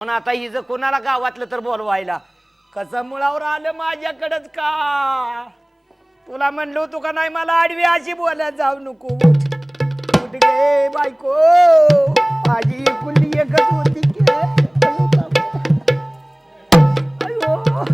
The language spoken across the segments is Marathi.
पण आता हिज कोणाला गावातलं तर बोलवायला कसं मुळावर आलं माझ्याकडच का तुला म्हणलो होतो का नाही मला आडवी अशी बोलत जाऊ नको उठ उठ गे बायको माझी कुल्ली एकच होती की अयो अयो.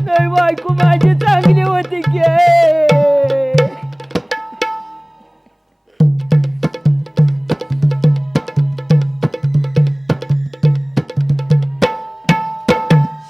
नाही बायको माझी चांगली होती की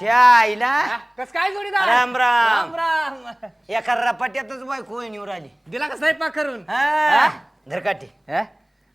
शाईला कस काय जोडीदार? राम राम. राम राम. एका रपाट्यातच बायको येऊन राहिली. दिला का स्वयंपाक करून हा. धरकाटी. हा?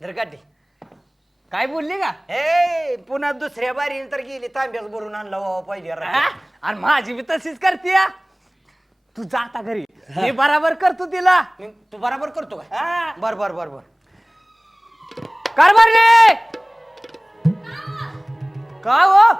धरकाटी. काय बोलली का? ए पुन्हा दुसऱ्या बारीने तर गेली तांब्यात भरून आणला बाबा पहिली हा? आणि माझी बी तशीच करते तू जा आता घरी. मी बराबर करतो तिला. मी- तू बराबर करतो का? हा. बर बर बर बर. कारभार रे! काय हो?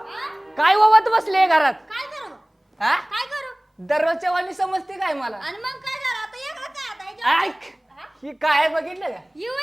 काय ववत बसले घरात? काय करू? हा? काय करू? दररोजच्या वाणी समजते काय मला? आणि मग काय झालं? आता वेगळं काय आता ह्याच्यावर? ऐक. हा? ही काय बघितलं का? येऊ.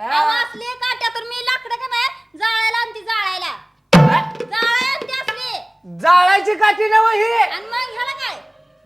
हा. असले काट्या तर मी लाकडं का नाही? जाळायला आणते जाळायला. हा? जाळायला आणते असले. जाळायची काठी नव ही. आणि मग ह्याला काय?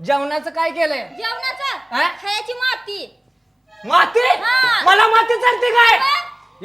जेवणाचं काय केलंय? जेवणाचं? खायची माती. माती? हा. मला माती चालते काय?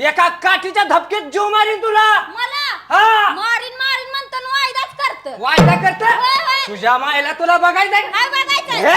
एका काठीच्या धपकेत जीव मारीन तुला. मला? हा. मारीन मारीन म्हणतो आणि वायदाच करत. वायदा करत? होय, होय. तुझ्या मायला तुला बघायचंय बघायचं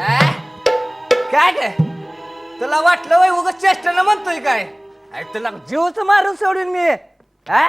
हा? काय काय तुला वाटलं वय उगाच चेष्टानं म्हणतोय काय? अरे तुला जीवच मारून सोडून मी. हा?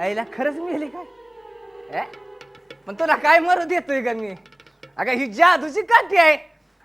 आईला खरंच मिळली काय? हा? पण तुला काय मरू देतोय का मी? अगं ही जादूची काठी आहे.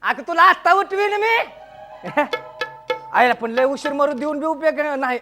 अगं तुला आत्ता उठवीन मी. आईला पण लय उशीर मरू देऊन बी उपयोग नाही.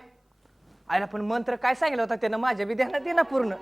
आईला पण मंत्र काय सांगितलं होता त्यानं? माझ्या बी ध्यानात ये ना पूर्ण.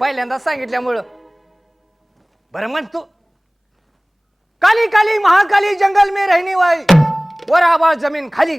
पहिल्यांदा सांगितल्यामुळं. बरं म्हण तू. काली काली महाकाली जंगल मे रहने वाली वर आबाळ जमीन खाली.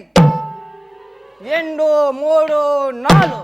येंडो मोडो नालो.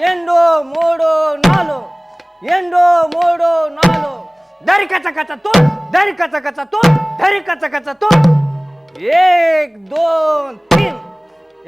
येंडो मोडो नालो. येंडो मोडो नालो. दरी कचा कचा तो दरी कचा कचा तो दरी कचा कचा तो एक दोन तीन.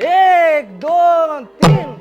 एक दोन तीन.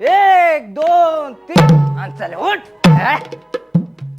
एक दोन तीन. आणि चल उठ. हा?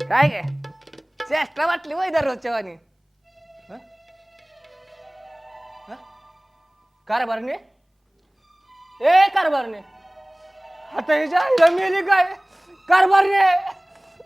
काय काय चेष्टा वाटली वय दररोजच्या वाणी हं? हं? कारभारने ए कारभारने आता हिच्या आईला मेली काय? कारभारने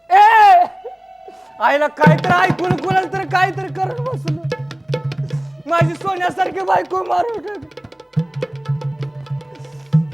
ए! आईला काय तर ऐकून कुणाला तर काय तर करून बसलो. माझी सोन्यासारखी बायको मारून टाक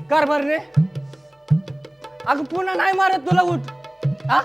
कारभारने अगं पुन्हा नाही मारत तुला उठ. हा?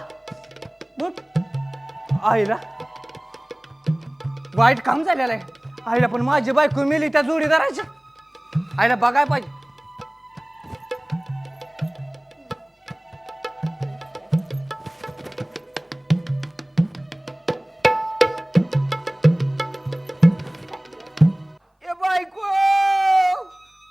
उठ. आईला. वाईट काम झालेलं आहे. आईला पण माझी बायको मेली त्या जोडीदाराच्या. आईला बघाय पाहिजे.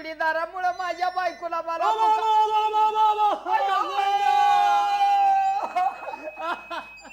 पण जोडीदारामुळे माझ्या बायकोला मला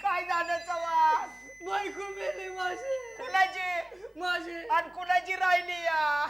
काय झालं चव्हाण? बायको मेली माझी. कुणाची? माझी. आणि कुणाची राहिली या?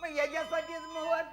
मग याच्यासाठीच मोहन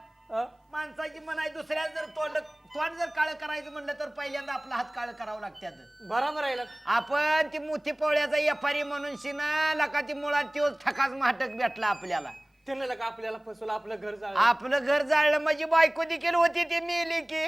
माणसाची म्हणाय दुसऱ्या जर तोंड तोंड जर काळ करायचं म्हणलं तर पहिल्यांदा आपला हात काळ करावं लागतात बरोबर आहे आपण ती मोठी पोळ्याचा व्यापारी म्हणून शिना लका ती मुळात तो ठकाच माटक भेटला आपल्याला. आपल्याला फसवलं आपलं घर जाळलं. आपलं घर जाळलं माझी बायको देखील होती ती मेली की.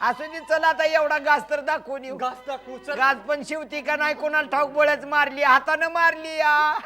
असं दे चला आता एवढा घास तर दाखवून येऊ. घास टाकू चल. घास पण शिवती का नाही कोणाला ठाऊक बोळ्याच मारली हातानं मारली या.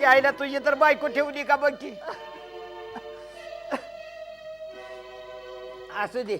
यायला तुझी तर बायको ठेवली का बघ की. असू दे.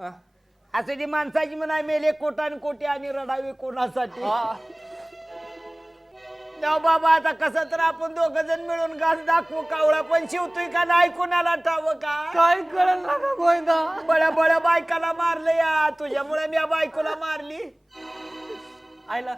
हा. असू दे माणसाची म्हणाय मेले कोटान कोटी आणि रडावे कोणासाठी. हा. जाऊ बाबा आता कसं तर आपण दोघ जण मिळून घास दाखवू कावळा पण शिवतोय का नाही? कोणाला ठाव का? काय कळलं ना का गोविंदा? बळ्या बळ्या बायकाला मारलं या. तुझ्यामुळे मी या बायकोला मारली. आईला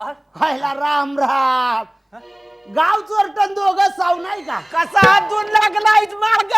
आ? हायला राम राम. गाव चोरटन दोघं साव नाही का? कसा लागलाय मार्ग?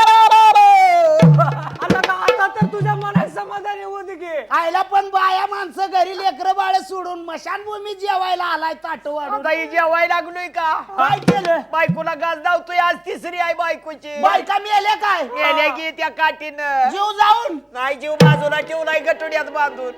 आता का- तर तुझ्या मनात समाधानी होते की आयला पण बाया माणसं घरी लेकर बाळ सोडून मशानभूमी जेवायला आलाय ताट वाढून. आता ही जेवाय लागलोय का? काय केलं? बायकोला गाज धावतोय आज तिसरी आहे बायकोची. बायका मेले काय? गेल्या की त्या काठीनं. जीव जाऊन. नाही जीव बाजूला ठेवलाय गटोड्यात बांधून.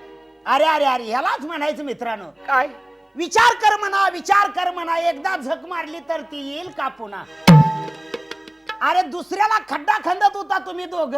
अरे अरे अरे ह्यालाच म्हणायचं मित्रांनो. काय? विचार कर म्हणा विचार कर म्हणा. एकदा झक मारली तर ती येईल का पुन्हा? अरे दुसऱ्याला खड्डा खंदत होता तुम्ही दोघ.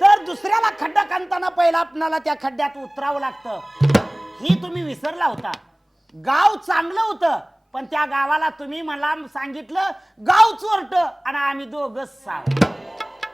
तर दुसऱ्याला खड्डा खणताना पहिला आपणाला त्या खड्ड्यात उतरावं लागतं. ही तुम्ही विसरला होता. गाव चांगलं होतं पण त्या गावाला तुम्ही मला सांगितलं गाव चोरट. आणि आम्ही दोघ साव.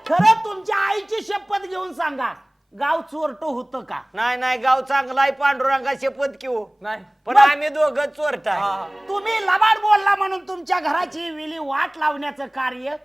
खरं तुमच्या आईची शपथ घेऊन सांगा. गाव चोरट होतं का? नाही नाही गाव चांगला आहे पांडुरंगा शपथ नाही. पण आम्ही दोघं चोरट आहे. तुम्ही लबाड बोलला म्हणून तुमच्या घराची विली वाट लावण्याचं कार्य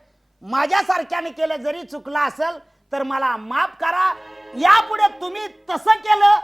माझ्यासारख्याने केलं जरी चुकलं असेल तर मला माफ करा. यापुढे तुम्ही तसं केलं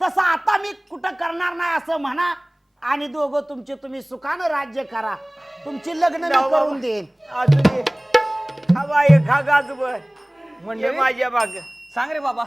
तसं आता मी कुठं करणार नाही असं म्हणा. आणि दोघं तुमचे तुम्ही सुखानं राज्य करा. तुमची लग्न मी. करून देईन. दे खा बाई खा गाजबर म्हणजे? माझ्या माग. सांग रे बाबा.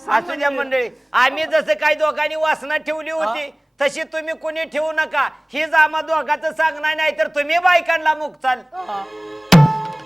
असू द्या मंडळी आम्ही जसं काही दोघांनी वासना ठेवली होती तशी तुम्ही कोणी ठेवू नका. हीच आम्हा दोघाचं सांगणार नाही तर तुम्ही बायकांना मुक चाल